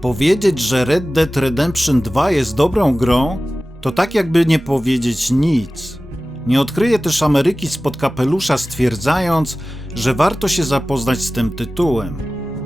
Powiedzieć, że Red Dead Redemption 2 jest dobrą grą, to tak jakby nie powiedzieć nic. Nie odkryję też Ameryki spod kapelusza stwierdzając, że warto się zapoznać z tym tytułem.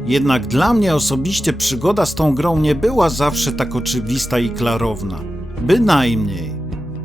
Jednak dla mnie osobiście przygoda z tą grą nie była zawsze tak oczywista i klarowna. Bynajmniej.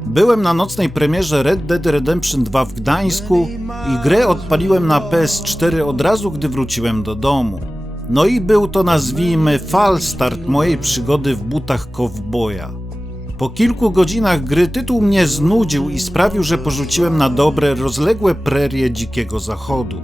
Byłem na nocnej premierze Red Dead Redemption 2 w Gdańsku i grę odpaliłem na PS4 od razu, gdy wróciłem do domu. No i był to nazwijmy fal start mojej przygody w butach kowboja. Po kilku godzinach gry tytuł mnie znudził i sprawił, że porzuciłem na dobre rozległe prerie dzikiego zachodu.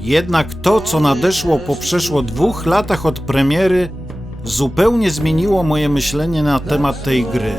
Jednak to, co nadeszło po przeszło dwóch latach od premiery, zupełnie zmieniło moje myślenie na temat tej gry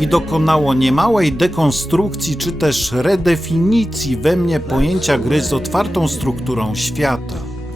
i dokonało niemałej dekonstrukcji czy też redefinicji we mnie pojęcia gry z otwartą strukturą świata.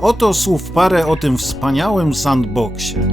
Oto słów parę o tym wspaniałym sandboxie.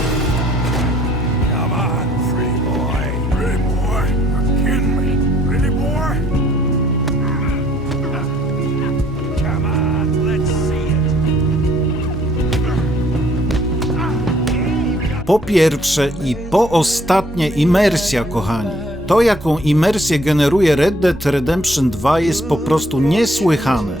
Po pierwsze i po ostatnie imersja, kochani. To, jaką imersję generuje Red Dead Redemption 2 jest po prostu niesłychane.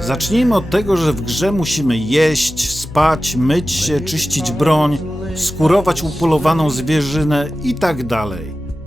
Zacznijmy od tego, że w grze musimy jeść, spać, myć się, czyścić broń, skurować upolowaną zwierzynę i tak.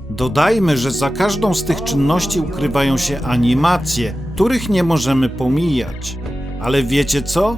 Dodajmy, że za każdą z tych czynności ukrywają się animacje, których nie możemy pomijać. Ale wiecie co?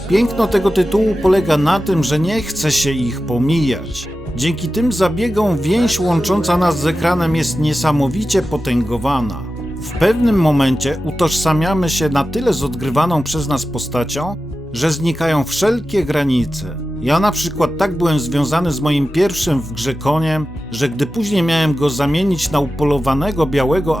Piękno tego tytułu polega na tym, że nie chce się ich pomijać. Dzięki tym zabiegom więź łącząca nas z ekranem jest niesamowicie potęgowana. W pewnym momencie utożsamiamy się na tyle z odgrywaną przez nas postacią, że znikają wszelkie granice. Ja na przykład tak byłem związany z moim pierwszym w grze koniem, że gdy później miałem go zamienić na upolowanego białego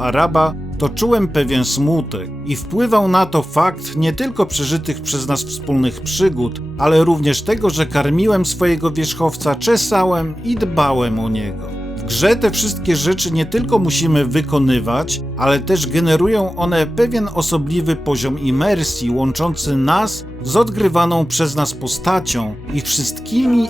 Araba, to czułem pewien smutek i wpływał na to fakt nie tylko przeżytych przez nas wspólnych przygód, ale również tego, że karmiłem swojego wierzchowca, czesałem i dbałem o niego. W grze te wszystkie rzeczy nie tylko musimy wykonywać, ale też generują one pewien osobliwy poziom imersji łączący nas z odgrywaną przez nas postacią i wszystkimi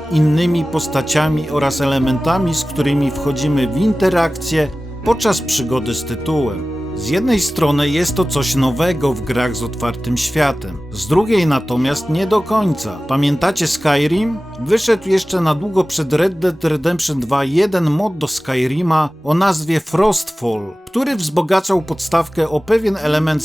innymi postaciami oraz elementami, z którymi wchodzimy w interakcję podczas przygody z tytułem. Z jednej strony jest to coś nowego w grach z otwartym światem, z drugiej natomiast nie do końca. Pamiętacie Skyrim? Wyszedł jeszcze na długo przed Red Dead Redemption 2 jeden mod do Skyrima o nazwie Frostfall, który wzbogacał podstawkę o pewien element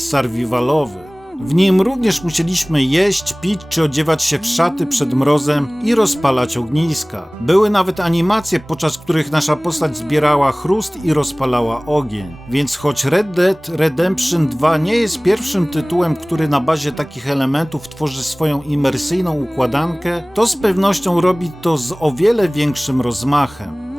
survivalowy. W nim również musieliśmy jeść, pić czy odziewać się w szaty przed mrozem i rozpalać ogniska. Były nawet animacje, podczas których nasza postać zbierała chrust i rozpalała ogień. Więc choć Red Dead Redemption 2 nie jest pierwszym tytułem, który na bazie takich elementów tworzy swoją imersyjną układankę, to z pewnością robi to z o wiele większym rozmachem.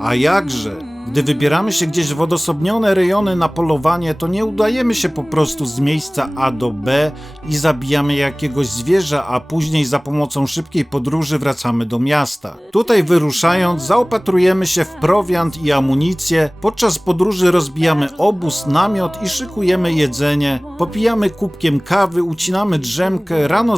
A jakże? Gdy wybieramy się gdzieś w odosobnione rejony na polowanie, to nie udajemy się po prostu z miejsca A do B i zabijamy jakiegoś zwierza, a później za pomocą szybkiej podróży wracamy do miasta. Tutaj wyruszając, zaopatrujemy się w prowiant i amunicję, podczas podróży rozbijamy obóz, namiot i szykujemy jedzenie, popijamy kubkiem kawy, ucinamy drzemkę, rano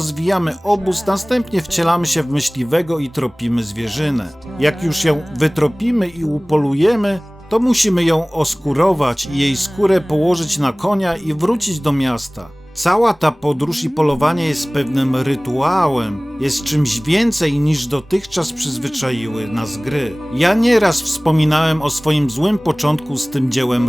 zwijamy obóz, następnie wcielamy się w myśliwego i tropimy zwierzynę. Jak już ją wytropimy i upolujemy, to musimy ją oskurować i jej skórę położyć na konia i wrócić do miasta. Cała ta podróż i polowanie jest pewnym rytuałem, jest czymś więcej niż dotychczas przyzwyczaiły nas gry. Ja nieraz wspominałem o swoim złym początku z tym dziełem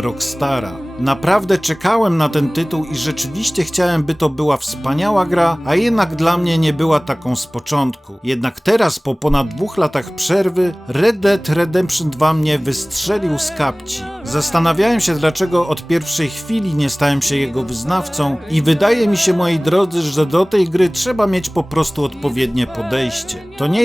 Rockstara. Naprawdę czekałem na ten tytuł i rzeczywiście chciałem, by to była wspaniała gra, a jednak dla mnie nie była taką z początku. Jednak teraz, po ponad dwóch latach przerwy, Red Dead Redemption 2 mnie wystrzelił z kapci. Zastanawiałem się, dlaczego od pierwszej chwili nie stałem się jego wyznawcą i wydaje mi się, moi drodzy, że do tej gry trzeba mieć po prostu odpowiednie podejście. To nie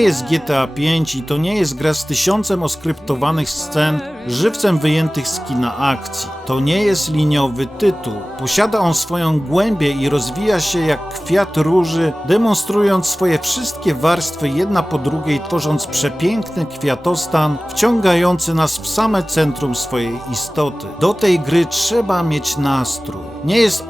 jest GTA 5 i to nie jest gra z tysiącem oskryptowanych scen, żywcem wyjętych z kina akcji. To nie jest liniowy tytuł. Posiada on swoją głębię i rozwija się jak kwiat róży, demonstrując swoje wszystkie warstwy jedna po drugiej, tworząc przepiękny kwiatostan, wciągający nas w same centrum swojej istoty. Do tej gry trzeba mieć nastrój. Nie jest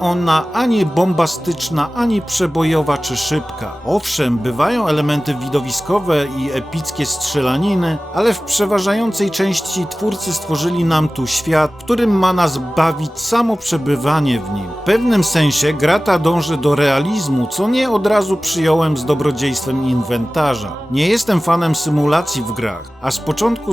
ona ani bombastyczna, ani przebojowa czy szybka. Owszem, bywają elementy widowiskowe i epickie strzelaniny, ale w przeważającej części twórcy stworzyli nam tu świat, którym ma nas bawić samo przebywanie w nim. W pewnym sensie gra ta dąży do realizmu, co nie od razu przyjąłem z dobrodziejstwem inwentarza. Nie jestem fanem symulacji w grach, a z początku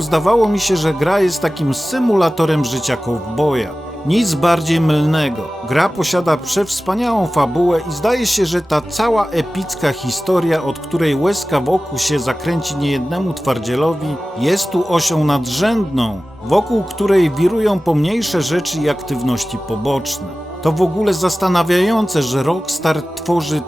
zdawało mi się, że gra jest takim symulatorem życia kowboja. Nic bardziej mylnego. Gra posiada przewspaniałą fabułę i zdaje się, że ta cała epicka historia, od której łezka wokół się zakręci niejednemu twardzielowi, jest tu osią nadrzędną, wokół której wirują pomniejsze rzeczy i aktywności poboczne. To w ogóle zastanawiające, że Rockstar tworzy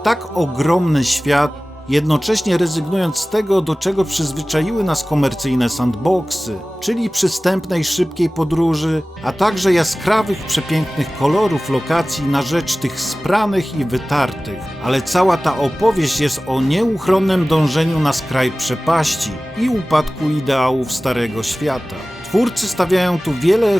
tak ogromny świat, jednocześnie rezygnując z tego, do czego przyzwyczaiły nas komercyjne sandboxy, czyli przystępnej, szybkiej podróży, a także jaskrawych, przepięknych kolorów lokacji na rzecz tych spranych i wytartych. Ale cała ta opowieść jest o nieuchronnym dążeniu na skraj przepaści i upadku ideałów Starego Świata. Twórcy stawiają tu wiele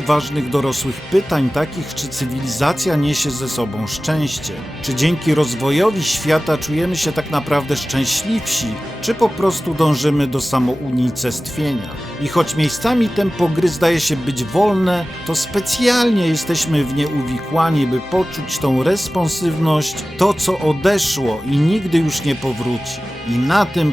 ważnych dorosłych pytań, takich czy cywilizacja niesie ze sobą szczęście, czy dzięki rozwojowi świata czujemy się tak naprawdę szczęśliwsi, czy po prostu dążymy do samounicestwienia. I choć miejscami tempo gry zdaje się być wolne, to specjalnie jesteśmy w nie uwikłani, by poczuć tą responsywność, to co odeszło i nigdy już nie powróci. I na tym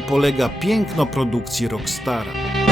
polega piękno produkcji Rockstara.